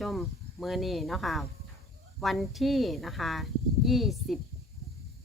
ชมเมื่อนี้เนาะค่ะวันที่นะคะ20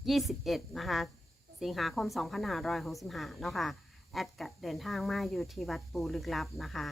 21นะคะสิงหาคม 2565เนาะค่ะแอดก็เดินทางมาอยู่ที่วัดปูลึกลับนะคะ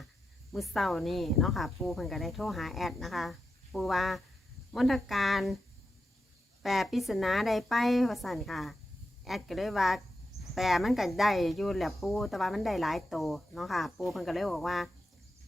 มือเช้านี่เนาะค่ะปูเพิ่นก็ได้โทรหาแอดนะคะ ปูว่ามนทการแปลปริศนาได้ไปวสั่นค่ะ แอดก็เลยว่าแปลมันก็ได้อยู่แหละปูแต่ว่ามันได้หลายโตเนาะค่ะ ปูเพิ่นก็เลยบอกว่า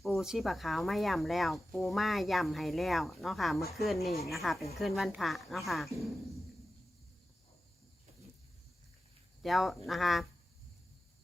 ปูชีปะขาวมาย่ำแล้ว ปูมาย่ำให้แล้วเนาะค่ะ เมื่อคืนนี่นะคะ เป็นคืนวันพระเนาะค่ะ เดี๋ยวนะคะ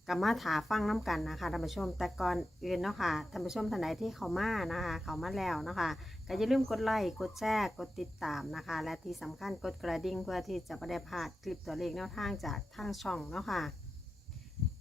กลับมาถาฟังน้ำกันนะคะท่านผู้ชมแต่ก่อนอื่นเนาะค่ะท่านผู้ชมท่านไหนที่เขามานะคะ เขามาแล้วเนาะค่ะก็อย่าลืมกดไลค์กดแชร์กดติดตามนะคะ และที่สำคัญกดกระดิ่งเพื่อที่จะไม่ได้พลาดคลิปตัวเลขแนวทางจากทางช่องเนาะค่ะ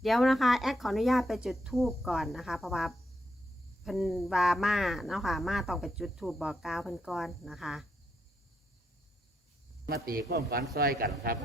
เดี๋ยวนะคะแอดขออนุญาตไปจุดทูบก่อนนะคะเพราะว่า พิ่นวามาเนาะค่ะ มาต้องไปจุดทูบบอกกล่าวเพิ่นก่อนนะคะ มาตีความฝันซอยกันครับ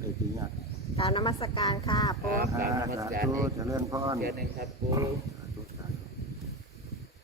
ไอ้ที่ยากกรารนมัสการค่ะปูครับสาธุเจริญพรเดือนหนึ่งครับปูสาธุสาธุ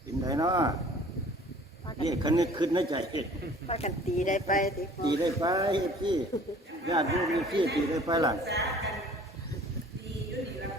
กินได้เนาะนี่คันนึกขึ้นในใจพากันตีได้ไปติตีได้ไปเอฟซีญาติโยมเอฟซีตีได้ไปหลัง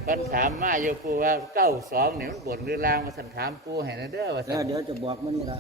เพิ่นถามมาอยู่ปูว่าเก้าสองเนี่ยมันบนหรือลางมาสันถามปูให้นะเด้อว่าสัแล้วนเดี๋ยวจะบอกมันนี่ละ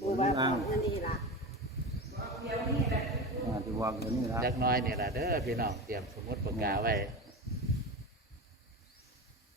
ปูว่าบอกเมื่อนี้ล่ะอ่าที่บอกเดี๋ยวนี้ละจักหน้อยนี่ล่ะเด้อพี่น้องเตรียมสมุดปากกาไว้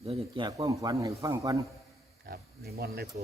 เดี๋ยวจะแก้ความฝันให้ฟังก่อนครับนิมนต์เลยปู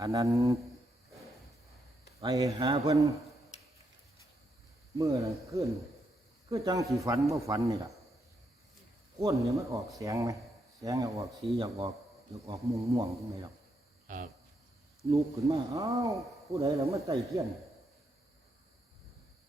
อันนั้น ไปหาเพิ่นเมื่อน่ะขึ้นคือจังสีฝันบ่ฝันนี่ละ ก้นเนี่ยมันออกแสงไหมแสงอะออกสีอยากออกอยากออกม่วงม่วงๆตรงไหนหรอกครับลุกขึ้นมาอ้าวผู้ใดล่ะมาไต่เทียน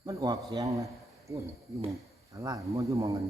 มันออกเสียงนะพุ่นอยู่หมองศาลามันอยู่หมองกัน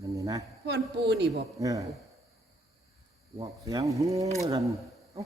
นั่นนี่นะพ่นปูนี่บอกเออออกเสียงหูสันเอ้า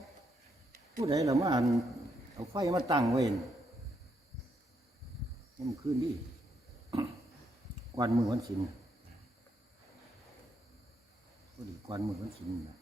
ผู้ใดล่ะมาอันเอาไฟมาตั้งไว้นี่นี่มันขึ้นดิกวนมือวันศิลป์พอ ดีกวนมือวันศิลป์นะ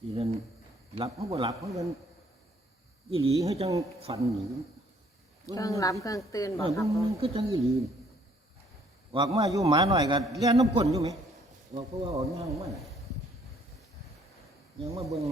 ทีนั้นหลับเขาบ่หลับเขาเงินอีหลีให้จังฝันนี่เครื่องรับเครื่องตื่นเอบอกอครับมัปูนคือจังอีหลีนี่ออกมาอยู่หมาหน่อยก็เลี้ยนน้ำก้นอยู่ไหมออกเพราะว่าออกย่างมายังมาเบิ่ง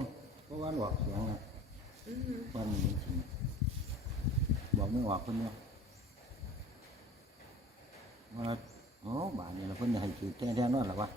เพราะว่าหลอกเสียงนะวันนี้จริงบอกไม่ออกคนเนี้ยว่า อ๋อบานนี่ละเพิ่นให้ถือแท้ๆนั่นหรอวะ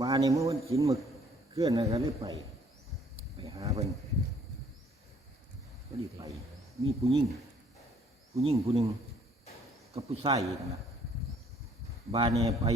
บานนี่เมื่อวันศิลมึกเคลื่อนอะไรกันเลยไป ไปหาเพิ่นก็ดีไป มีผู้หญิงผู้หญิงผู้หนึ่งกับผู้ชายอีกนะบ้านเนี่ยไป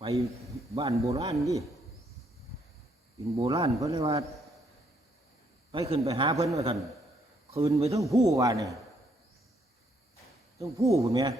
ไปบ้านโบราณดิเป็นโบราณเพิ่นเลยว่า ไปขึ้นไปหาเพิ่นว่าท่านขึ้นไปทั้งผู้ว่าเนี่ยทั้งผู้คุณแม่ย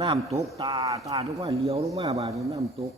น้ำตกตาตาลงมาเลี้ยวลงมาบ้านนี้น้ำตก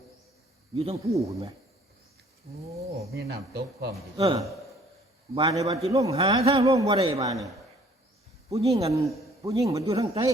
อยู่ทั้งผู้คุณแม่โอ้มีน้ำตกพร้อมดิเออบ้านในบ้านที่ลงหาทางลงบ่ได้บ้านนี่ผู้ยิ่งกันผู้ยิ่งมันอยู่ทางใต้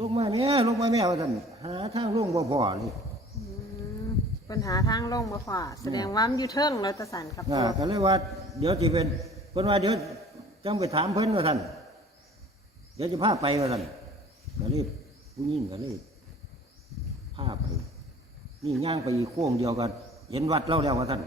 ลงมาเนี่ยลงมาแม่ว่าท่านหาทางลงบ่พอเลยอืมปัญหาทางลงมาขวาแสดงว่ามันอยู่เทิงเราตะสันครับอ่าปูก็เลยว่า เดี๋ยวสิเป็นเพิ่นว่าเดี๋ยวจังไปถามเพิ่นว่าท่านเดี๋ยวจะพาไปว่าท่านก็เลย ผู้ยิ่งก็เลยพาไปนี่ย่างไปอีกโค้งเดียวกัน เห็นวัดเราแล้วว่าท่าน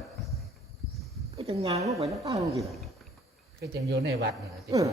ก็จังย่างลงไปน้ำตั้งสิล่ะคือจังอยู่ในวัดนี่ล่ะติเออ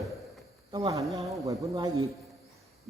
แต่ว่าหันยางไปเพิ่นว่าอีก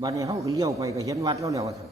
บัดนี้เฮาก็เลี้ยวไปก็เห็นวัดแล้วแล้วว่าซั่น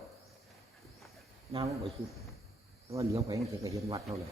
ยางลงไปสุดแต่ว่าเลี้ยวไปจังซี่ก็เห็นวัดแล้วแล้ว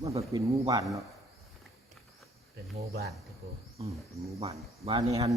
มันก็เป็นหมู่บ้านเนาะเป็นหมู่บ้านติปูอืมเป็นหมู่บ้านบ้านนี้หัน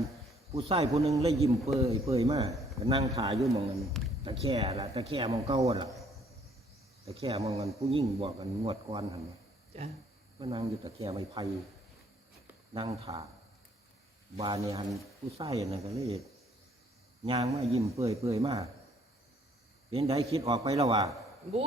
ผู้ชายผู้หนึงเลยยิ้มเปยเปยมาก็นั่งถ่ายอยู่หมองนั้นตะแคร่ล่ะตะแคร่หมองเก่าล่ะตะแคร่หมองกันผู้หญิงบอกกันงวดก่อนหั่นน่ะจ้ะก็นั่งอยู่ตะแคร่ไม้ไผ่นั่งถ่าบานนี่หันผู้ชายนั่นก็เลยยางมายิ้มเปื่อยเปื่อยมาเป็นไดคิดออกไปแล้วว่าบู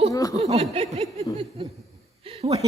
เว้ย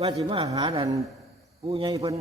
ว่าสิมาหาดันผู้ใหญ่เพิ่น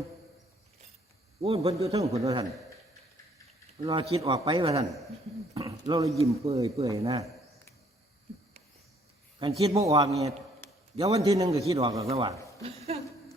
โอ้ยเพิ่นอยู่เทิงเพิ่นว่าท่านรอคิดออกไปว่าท่านเราเลยยิ้มเปื่อยเปื่อยนะกันคิดบ่ออกนี่เดี๋ยววันที่หนึ่งก็คิดออกหรอกแล้วว่า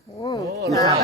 โอ้โอ้ผู้ล่ะชาย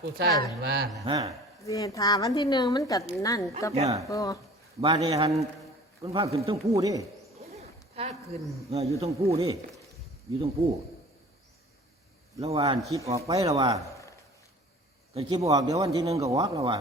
ผู้ชายเห็นว่าฮะ เสียถามวันที่หนึ่งมันกันั่นก็เนี่ย โอ้บาดนี้หันคนพาขึ้นต้องผู้เดิถ้าขึ้นเอออยู่ต้องผู้เดิอยู่ต้องผู้แล้วว่าอันคิดออกไปแล้วว่า กันคิดบ่ออกเดี๋ยววันที่หนึ่งก็ออกแล้วว่า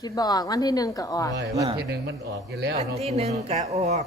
คิดบออกวันที่หนึ่งก็ออก โอ้ยวันที่หนึ่งมันออกอยู่แล้ววันเนาะที่ปูหนึ่งเนาะก็ออก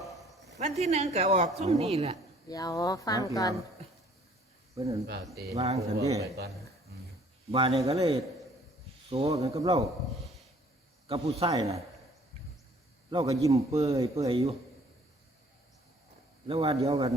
วันที่หนึ่งก็ออกช่วงนี้แหละเดี๋ยวฟังก่อน เพิ่นนั่นว่าวตีวางสันเด้ปูบอกไปก่อนอืมบาดนี้ก็เลยโซกันกับเรากับผู้ชายน่ะ เราก็ยิ้มเปื่อยเปื่อยอยู่ แล้วว่าเดี๋ยวกัน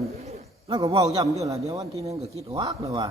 เราก็เว้าย้ำอยู่ล่ะเดี๋ยววันที่หนึ่งก็คิดออกแล้วว่า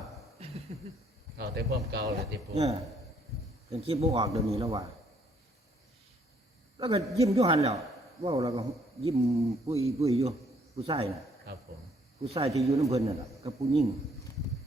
เอาแต่พวกเก่าเลยติปูเนี่ยเป็นคิดบ่ออกเดี๋ยวนี้แล้วว่า แล้วก็ยิ้มอยู่หันแล้วเว้าแล้วก็ยิ้มปุ้ยปุ้ยอยู่ผู้ชายน่ะครับผมผู้ชายที่อยู่น้ำเพิ่นนั่นแหละกับผู้หญิง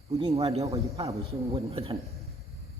ผู้หญิงว่าเดี๋ยวก็จะพาไปส่งวันพระท่าน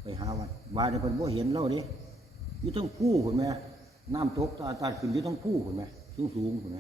ไปหาวัดว่าเนี่ยเพิ่นบ่เห็นเราเด้อยู่ทั้งผู้เห็นไหมน้ำตกตาตาขึ้นอยู่ทั้งผู้เห็นไหมสูงสูงเห็นไหม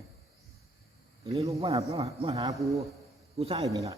ก็เลยลงมามามาหาผู้ผู้ชายนี่ล่ะ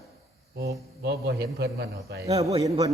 ปูบ่บ่เห็นเพิ่นมันออกไปเออบ่เห็นเพิ่น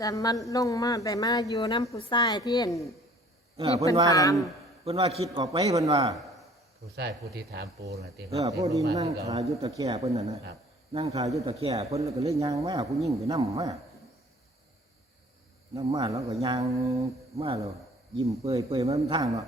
จะมาลงมาได้มาอยู่น้ำผู้ชายที่เห็น เออเพิ่นว่าที่เพิ่นถามกันเพิ่นว่าคิดออกไปเพิ่นว่า ผู้ชายผู้ที่ถามปูน่ะติเออพอดีนั่งถ่ายอยุตะแคร่เพิ่นน่ะนะครับ นั่งถ่ายอยุตะแคร่เพิ่นแล้วก็เลยย่างมาผู้หญิงไปนำมานํมาแล้วก็ย่างมาแล้วยิ้มเปื่อยเปื่อยมาทางเนาะ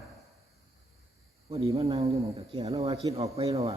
พอดีมานั่งอยู่หมองตะแคร่แล้วว่าคิดออกไปแล้วว่า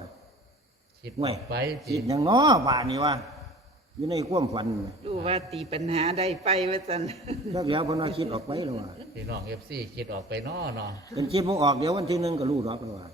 คิดห่วยออกไปคิดหยังน้อบ้านนี่ว่าอยู่ในความฝันนี่รู้ว่าตีปัญหาได้ไปว่าจันแล้วเดี๋ยวเพิ่นว่าคิดออกไปแล้วว่าพี่น้อง FC คิดออกไปน้อเนาะเป็นคิดบ่ออกเดี๋ยววันที่หนึ่งก็รู้ดอกแล้วว่า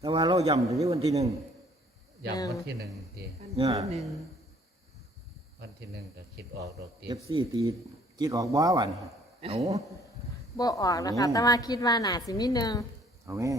แต่ว่าเราย้ำถึงวันที่หนึ่งย้ำวันที่หนึ่งตีวันเนี่ยที่หนึ่งวันที่หนึ่งก็คิดออกดอกตีเอฟซีตีคิดออกบ่วันเอา บ่ออกแล้วค่ะ อืม แต่ว่าคิดว่าหนาสิมีหนึ่งเอาแม่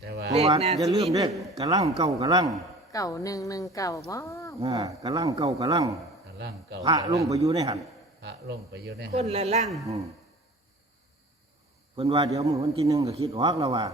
แต่ว่าเพราะว่าอย่าลืมเด้กะลังเก่ากะลังเก่าหนึ่งหนึ่งเก่าบ่อ่ากะลังเก่ากะลังกำลังเก่าพระลงไปอยู่ในหันพระลงไปอยู่ในคนละล่างอืมเพิ่นว่าเดี๋ยวมื้อวันที่หนึ่งก็คิดออกแล้วว่า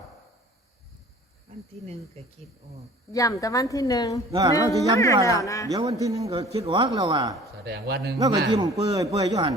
วันที่หนึ่งก็คิดออกย่ำแต่วันที่หนึ่งอ่าเราจะย้ำด้วยแล้แล้วนะเดี๋ยววันที่หนึ่งก็คิดออกแล้วว่าแสดงว่าหนึ่งแล้วก็มายิ้มเปื่อยเปื่อยอยู่หัน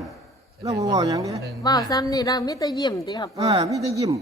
แล้วบ่เว้าหยังเด้หนึ่เว้ามาซ้ำนี่เรามิตรยิ้มติครับอ่ามีแต่ยิ้ม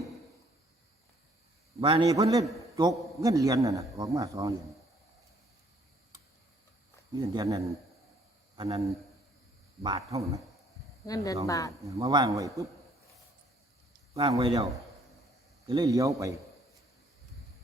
บาดนี้เพิ่นเล่นจกเงินเหรียญน่ะนะออกมาสองเหรียญเงินเหรียญนั่นอันนั้นบาทเท่านั้นนะเงินเดือนบาทเออมาว่างไว้ปุ๊บว่างไว้แล้วก็เลยเลี้ยวไป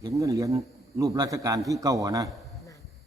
เห็นเงินเหรียญรูปราชการที่เก่าอะนะ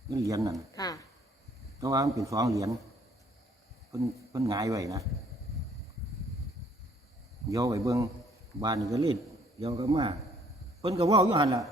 เงินเหรียญนั่นค่ะก็ว่ามันเป็นสองเหรียญเพิ่นเพิ่นหงายไว้นะเลี้ยวไปเบิ่งบ้านนี่ก็เลยเลี้ยวก็มาเพิ่นก็เว่าอยู่หันล่ะ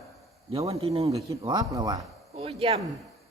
เดี๋ยววันที่หนึ่งก็คิดออกแล้วว่าโอ้ย่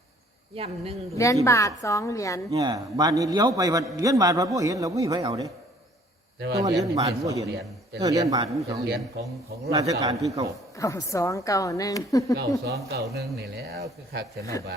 ำย่ำหนึ่งเหรียญบาทสองเหรียญเนี่ยบ้านนี้เลี้ยวไปวัดเหรียญบาทวัดบ่เห็นเราไม่ไปเอาเด้แต่แต่ว่าเหรียญบาทมีบ่เห็นสองเออเหรียญบาทมีสองเหรียญของของราชการที่เก่าเก่าสองเก่าหนึ่งเก้าสองเก้าหนึ่งนี่แหล้วคือคักเสยเนอบาท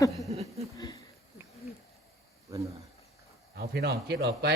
เพิ่นว่าเอาพี่น้องคิดออกไป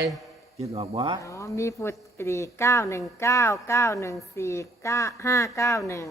คิดออกบ่อ๋อมีปุตตรีเก้าหนึ่งเก้าเก้าหนึ่งสี่เก้าห้าเก้าหนึ่ง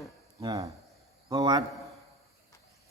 อ่าเพราะว่า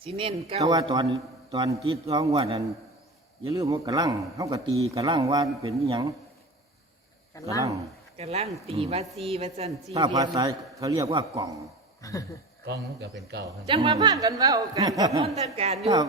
สิเน้นเก้าแต่ว่าตอนตอนที่ต้องว่านั้นอย่าลืมว่ากระลังเขาก็ตีกระลังว่าเป็นอหยังกันกระล่าลังงกำลังตีว่าซีว่าจันซีถ้าเหลี่ภายมษาเขาเรียกว่ากล่องกล้องมันก็เป็นเก้าครับจังว่าพากันเว่ากันกับมนตการอยู่ถ้า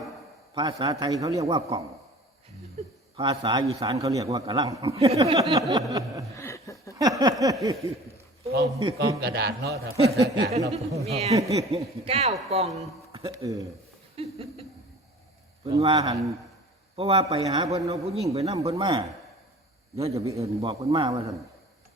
ภาษาไทยเขาเรียกว่ากล่อง ภาษาอีสานเขาเรียกว่ากระลัง กล้องกล้องกระดาษเนาะถ้าภาษากลางเนาะแม่นเก้ากล่อง เออเพิ่นว่าหันเพราะว่าไปหาเพิ่นเอาผู้หญิงไปนํเพิ่นมาเดี๋ยวจะไปเอิ้นบอกเพิ่นมาว่าซั่น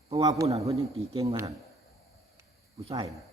เพราะว่าผู้นั้นเพิ่นยังตีเก่งว่าซั่นผู้ชายน่ะ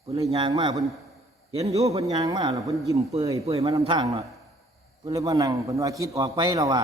เพิ่นเลยยางมาเพิ่นเห็นอยู่เพิ่นยางมาแล้วเพิ่นยิ้มเปื่อยเปื่อยมานำทางเนาะเพิ่นเลยมานั่งเพิ่นว่าคิดออกไปแล้วว่า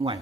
ห่วย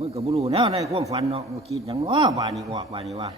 มันก็บ่รู้แนวในความฝันเนาะว่าคิดหยังเนาะบาดนี้ออกบาดนี้ว่า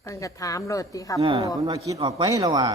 เพิ่นก็ถามโรติครับเอปูอเพิ่นว่าคิดออกไปแล้วว่า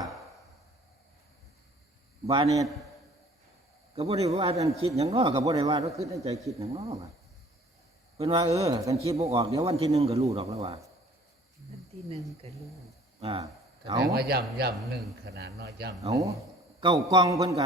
บาดนี้ก็บ่ได้ว่าอันคิดหยังเนาะก็บ่ได้ว่าเราคิดในใจคิดหยังเนาะว่าเพิ่นว่าเออกันคิดบ่ออกเดี๋ยววันที่หนึ่งก็รู้ดอกแล้วว่าวันที่หนึ่งก็รู้อ่าแสดงว่าย่ำย่ำหนึ่งขนาดน้อยย่ำเอาเก้ากองเพิ่นก็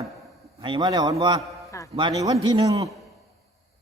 ให้มาแล้วอันบ่ค่ะ บาดนี้วันที่หนึ่ง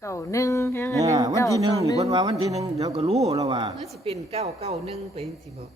เก่าหนึ่งยังไงเออวันที่หนึ่งเก้านี่เพิ่นเก้ว่าวันที่หนึ่งเดี๋ยวก็รู้แล้วว่าเมื่อสิเป็นเก้าเก้าหนึ่งไปสิบอก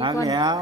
หลังแล้ว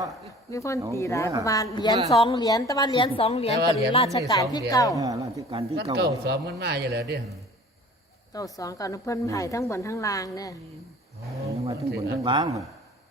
มีคนตีหลายเอาเพราะว่าเหรียญสองเหรียญแต่ว่าเหรียญสองเหรียญเป็นราชการที่เก้าเออราชการที่นั่นเก้าเก้าสองมันมาอยู่แล้วเดิเก้าสองเก่าเพิ่นไผ่ทั้งบนทั้งล่างเนี่ยยังว่าทั้งบนทั้งล่างหั่น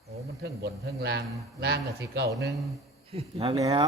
โอ้มันเทั้งบนเทั้งล่างล่างก็สิเก้าหนึ่งหลังแล้ว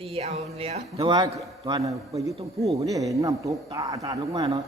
ตีเอาแล้ว แต่ว่าตอนนั้นไปอยู่ตรงผู้นี่เห็นน้ำตกตาตาดลงมาเนาะ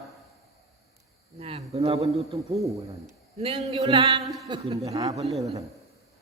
น้เพิ่นว่าเพิ่นอยู่ตรงผู้ว่าซั่นำหนึ่งอยู่ล่าง ขึ้นไปหาเพิ่นเลยว่าซั่น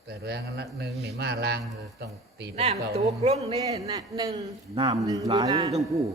แต่แรงกันละหนึ่งนี่มาล่างคือต้องตีเป็นเก้าน้ำตกลงเน่น่ะหนึ่งน้ำหลายอยู่ตรงผู้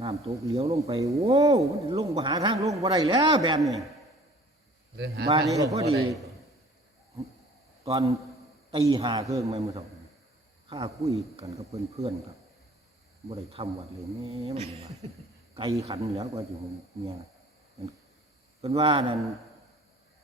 น้ำตกเหลียวลงไปโว้มันลงบ่หาทางลงบ่ได้แล้วแบบนี้หรือหาบ้านนี้ทางลก็งพอบ่ดีได้ตอนตีหาเครื่องไม่มือสองข้าคุยกันกับเพื่อนเพื่อนๆครับบ่ได้ทำวัดเลยแม่มันนี่ว่าไกลขันแล้วกว่าอยู่เมียมัน เพิ่นว่านั่น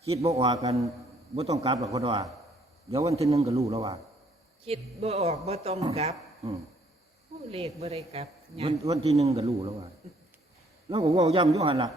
คิดบ่ออกกันบ่ต้องกลับหรอกเพิ่นว่า เดี๋ยววันที่หนึงก็รู้แล้วว่า คิดบ่ออกบ่ต้องกลับอืมผู้เลขบ่ได้กลับหยัวันงวันที่หนึงก็รู้แล้วว่าแล้วก็เว้าย้ำอยู่หั่นล่ะ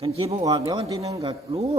คันคิดบ่ออกเดี๋ยววันที่หนึงก็รู้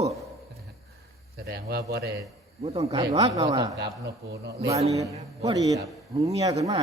แสดงว่าบ่ได้บ่ต้องกลับหรอกแล้วว่าบ่ต้องกลับเนาะปูเนาะบ้านนี้พอดีหูเมียขึ้นมา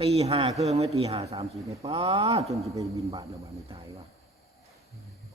ตีห้าเครื่องไว้ตีห้าสามสี่ไปป้าดจนจะไปบินบาทแล้วบ้านนี้ตายว่ะ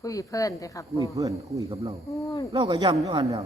คุยเพิ่นเลยครับคุยเพื่อนคุยกับเราอู้เราก็ย้ำอยู่อันเดียว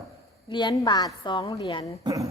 เหรียญบาทสองเหรียญ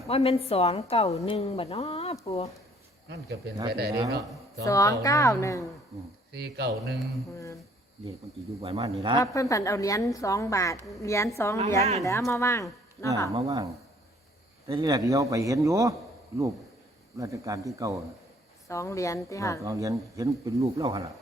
ว่าเป็นสองเก้าหนึ่งบัดเนาะปูนั่นก็เป็นไปได้เด้เนาะสองเก้าหนึ่งอืมสี่เก้าหนึ่งเรียกมันจะอยู่ไว้มานนี่ละถ้าเพิ่นผันเอาเหรียญสองบาทเหรียญสองเหรียญนี่แหล้วมาว่างเนาะอ่าค่ะมาว่าง แต่ที่แรกเดียวไปเห็นอยู่รูปราชการที่เก่าน่ะสองเหรียญที่ค่ะเราเห็นเห็นเป็นรูปเล่าหันละ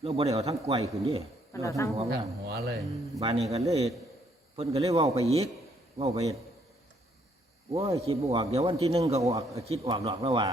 เราบ่ได้เอาทั้งกล้วยขึ้นดิ มันเอาทั้งหัว ตั้ว่างงหัวเลยบ้านนี้ก็เลยเพิ่นก็เลยเว้าไปอีกเว้าไปโอ้ยคิดบออกเดี๋ยววันที่หนึ่งก็ออกคิดออกดอกแล้วว่า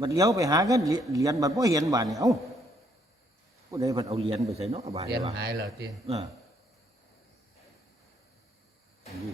บัดเลี้ยวไปหาเงินเหรียเหรียญบัดบ่เห็นบาดนี่เอ้าผู้ใดเพิ่นเอาเหรียญไปใส่เนาะบาดเรียนว่าหายแล้วที่เออนี่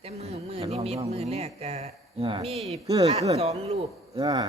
แต่มือมือนิมิตมือแรกก็อ่ามีมีพคือระคือ สองรูปเออ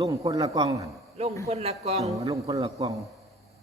ลงคนละกล่องหั่นลงคนละกอง เออลงคนละกล่อง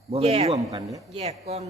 บ่แม่นแยกร่วมกันเด้แยกกอง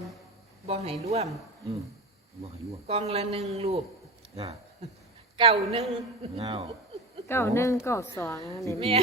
บ่ให้ร่วม อืมบ่ให้ร่วมกองละหนึ่งรูปอ่าเก่าหนึ่งเงาเก้าหนึ่งเก้าสองนี่แม่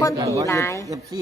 คนตีหลาย เอฟซี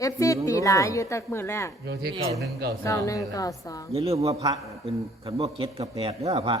เอฟซีตีหลายอยู่แต่มือแรกอยู่ที่เก้าหนึ่งเก้าสอเก้างหนึ่งเก้าสองอย่าลืมว่าพระเป็นขันบ่เก็ดกับแปดเด้อพระ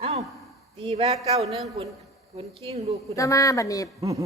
เอ้าตีว่าเก้าหนึ่งขุนขุนคิงลูกคุณแต่มาบัดนี้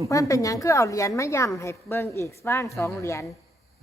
เพิ่นเป็นหยังคือเอาเหรียญมาย่ำให้เบิ่งอีกว่างสองเหรียญ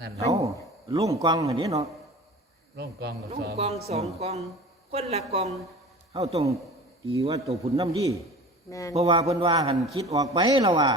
นั่นเอา ลงกล่องอันนี้เนาะลงกองกับลูสกองกองสองกอง คนละกองเฮาต้องตีว่าตัวผุนน้ำดี แม่นเพราะว่าเพิ่นว่าหันคิดออกไปแล้วว่า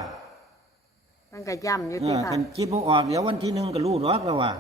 เพิ่นก็ย่ำอยู่เอที่อค่ะคันคิดบ่ออกเดี๋ยววันที่หนึ่งก็รู้ดอกแล้วว่า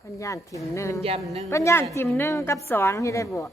เพิ่นย่านทิมหนึ่งเป็นยำหนึ่งเพิ่นย่านทิมหนึ่งกับสองที่ได้บวก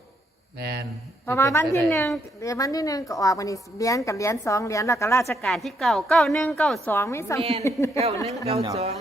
แมนเพราะว่าวันที่หนึ่งเดี๋ยววันที่หนึ่งก็ออกวันนี้เหรียญกับเหรียญสองเหรียญแล้วก็ราชการที่เก้าเก้าหนึ่งเก้าสองไม่สำแม่นเก้าหนึ่งเก้าสอง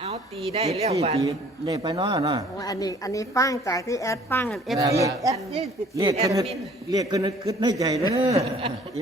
เอาตีได้แล้วที่บัดตีนี้ได้ไปเนาะเนาะโอ้อันนี้อันนี้ฟังจากที่แอดฟังเอฟซีเอฟซีเรียกขึ้นนึกเรียกขึ้นนึกคิดในใจเด้อ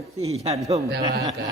FC ญาติโยมแต่ว่าก็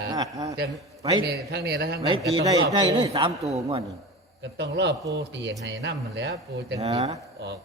จะไปทั้งนี้ทั้งนี้และทั้งไปนั้นก็ตีต้องได้รอได้ปูได้สามตัวงวดนี้ ก็ต้องรอปูตีให้น้ำมันแหล้วปูจะติดฮะ ออก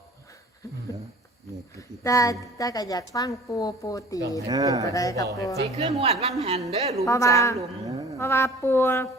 นี่คือที่ แต่แต่ก็อยากฟังปูปูตีต้องให้เป็นตัวใดครับปู สิคืองวดวังหันเด้อหลุมเพราะว่า สามหลุม เพราะว่าปู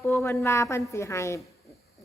ปูเพิ่นว่าเพิ่นสิให้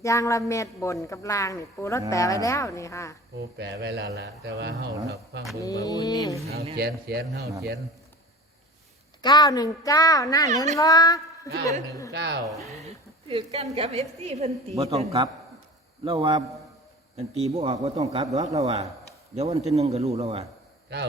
ยางละเม็ดบนกับล่างนี่ปูรถแปะไว้แล้วนี่ค่ะ ปูแปะไว้แล้วล่ะแต่ว่าเฮาถ้าฟังเบิ่งนี่ว่าเน้นเฮาเขียนเขียนเฮาเขียน919นั่นเห็นบ่919ถือกันกับเอฟซีเพิ่นตีบ่ต้องกลับแล้วว่ากันตีบ่ออกบ่ต้องกลับดอกแล้วว่าเดี๋ยววันที่หนึ่งก็รู้แล้วว่า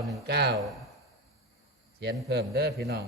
919เขียนเพิ่มเด้อพี่น้อง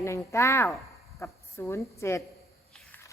819กับ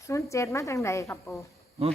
07 07มาจากไหนครับปูหึ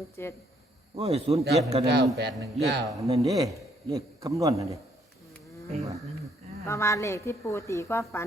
07โอ้ยศูนย์เจ็ดกันนั่นแปดหนึ่งเรียกเก้า นั่นเด้เรียกคำนวณนั่นเด้ประมาณเลขที่ปูตีก็ฝัน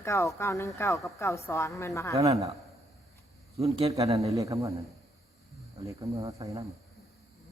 819 919กับ92แม่นบ่คะเท่านั้นล่ะศูนย์เจ็ดกันนั่นในเลขคำนวณนั่นเอาเลขคำนวณมาใส่นั่น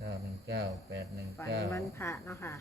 919ฝันวัน819พระเนาะค่ะ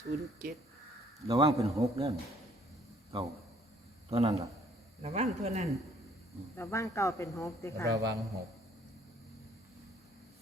ศูนย์เจ็ดระวังเป็นหกเด้อเก่าเท่านั้นล่ะระวังเท่านั้น ระว่างเก่าเป็นหกดีค่ะระวังหก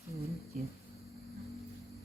ศูนย์เจ็ด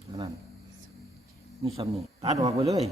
เท่านั้นนี่สำนี่ตัดออกไปเลย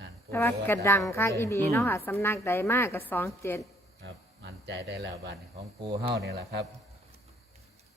นั่นแต่ว่ากระดังข้างอีดีเนาะค่ะสำนักใดมากกับสองเจ็ดครับ มั่นใจได้แล้วบ้านนี้ของปูเฮานี่แหละครับ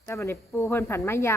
แต่วันนี้ปูเพิ่นผันมาย่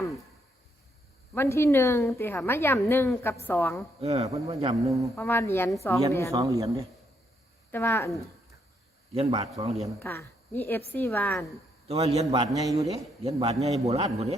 ำวันที่หนึ่งตีค่ะมาย่ำหนึ่งกับสองเออเพิ่นว่าย่ำหนึ่งเพราะว่าเหรียญสองเหรียญเหรีมียญสองเหรียญเด้แต่ว่าอันเหรียญบาทสองเหรียญค่ะ นี่เอฟซีวานแต่ว่าเหรียญบาทใหญ่อยู่เด้เหรียญบาทใหญ่โบราณกว่าเด้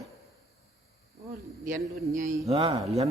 โอ้เหรียญรุ่นใหญ่เออเหรียญ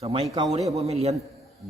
สมัยเก่าเด้บ่แม่นเหรียญ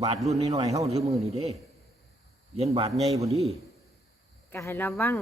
บาทรุ่นน้อยๆเฮาซื้อมือนี่เด้เหรียญบาทใหญ่พุ่นดีก็ให้ระวัง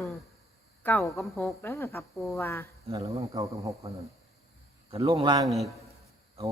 เก้ากับหกแล้วค่ะปูว่าเออระวังเก่ากับหกคนนั้นกันลงล่างนี่เอา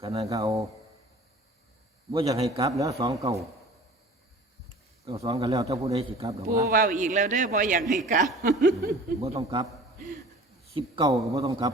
กันนั้นก็เอาบ่อยากให้กลับแล้วสองเก่า เก้าสองกันแล้วถ้าผู้ใดสิกลับดอกปูว่าเว้าอีกแล้วเด้อบ่อยากให้กลับบ่ต้องกลับสิบเก้าก็บ่ต้องกลับ